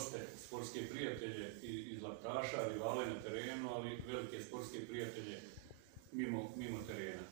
proste sportske prijatelje iz Laptaša, rivale na terenu, ali velike sportske prijatelje mimo, mimo terena.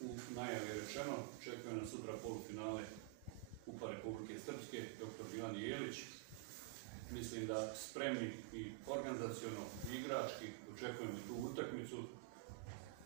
U najavi je rečeno, čekuje nas sutra polufinale Kupa Republike Srpske, dr. Ivan Jelić. Mislim da spremni i organizacijono i igrački očekujemo tu utakmicu.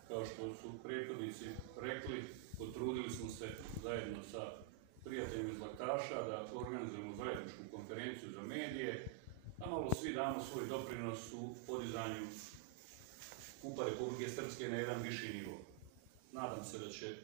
Kao što su prethodnici rekli, potrudili smo se zajedno sa prijateljima iz Laktaša da organizujemo zajedničku konferenciju za medije, a malo svi damo svoj doprinos u podizanju Kupa Republike Srpske na jedan viši nivo. Nadam se da će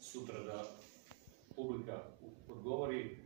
sutra da publika odgovori,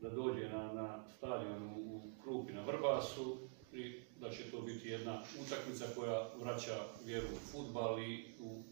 da dođe na, na stadion u, u Krupi na Vrbasu i da će to biti jedna utakmica koja vraća vjeru u futbal i u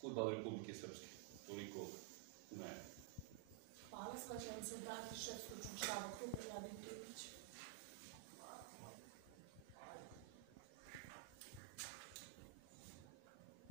futbal Republike Srpske. Toliko u mene. Hvala, će vam se dati šef stručnog štaba Krupe, Vladin Tupić.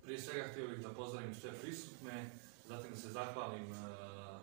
Prije svega htio bih da pozdravim sve prisutne, zatim da se zahvalim uh,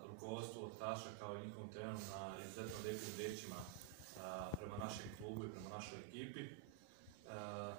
rukovodstvu od Taša kao i njihovom trenu na izuzetno lijepim rečima uh, e, prema našem klubu i prema našoj ekipi. Uh,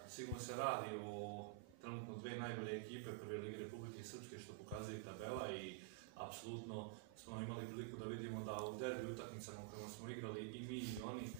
sigurno se radi o trenutno dve najbolje ekipe Prve Lige Republike Srpske što pokazuje tabela i apsolutno smo imali priliku da vidimo da u derbi utakmicama u kojima smo igrali i mi i oni e,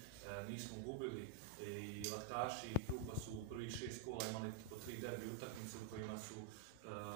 nismo gubili e, i Laktaši i Krupa su u prvih šest kola imali po tri derbi utakmice u kojima su e,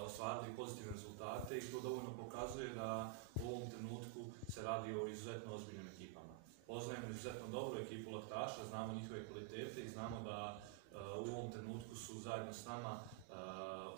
ostvarili pozitivne rezultate i to dovoljno pokazuje da u ovom trenutku se radi o izuzetno ozbiljnim ekipama. Poznajemo izuzetno dobru ekipu Laktaša, znamo njihove kvalitete i znamo da e, u ovom trenutku su zajedno s nama e,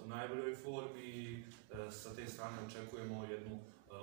u najboljoj formi i e, sa te strane očekujemo jednu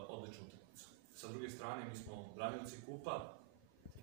odličnu utakmicu. Sa druge strane, mi smo branilci Kupa,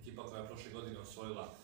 ekipa koja je prošle godine osvojila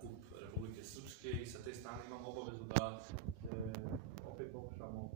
Kup Republike Srpske i sa te strane imamo obavezu da se opet pokušamo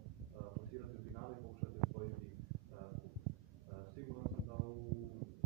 posirati u finali i pokušati osvojiti Kup. Sigurno sam da u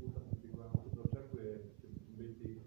utakmici koja nas sutra očekuje će biti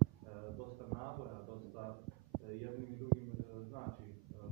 dosta nabora, dosta jednim i drugim znači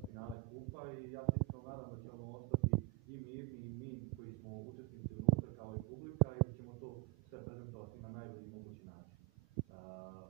finale Kupa i ja se iskreno nadam da ćemo ostati i mirni i mi koji smo učesnici unutra kao i publika i da ćemo to sve prezentovati na najbolji mogući način. Uh,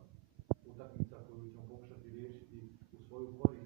utakmica koju ćemo pokušati riješiti u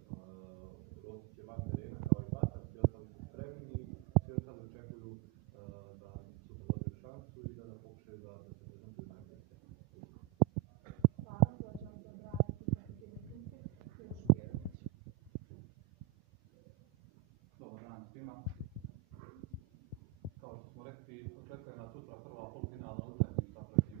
rekli, očekuje na sutra prva polfinalna utakmica protiv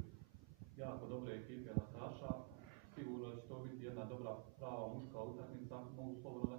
jako dobre ekipe Nataša. Sigurno će to biti jedna dobra, prava muška utakmica. Mogu slobodno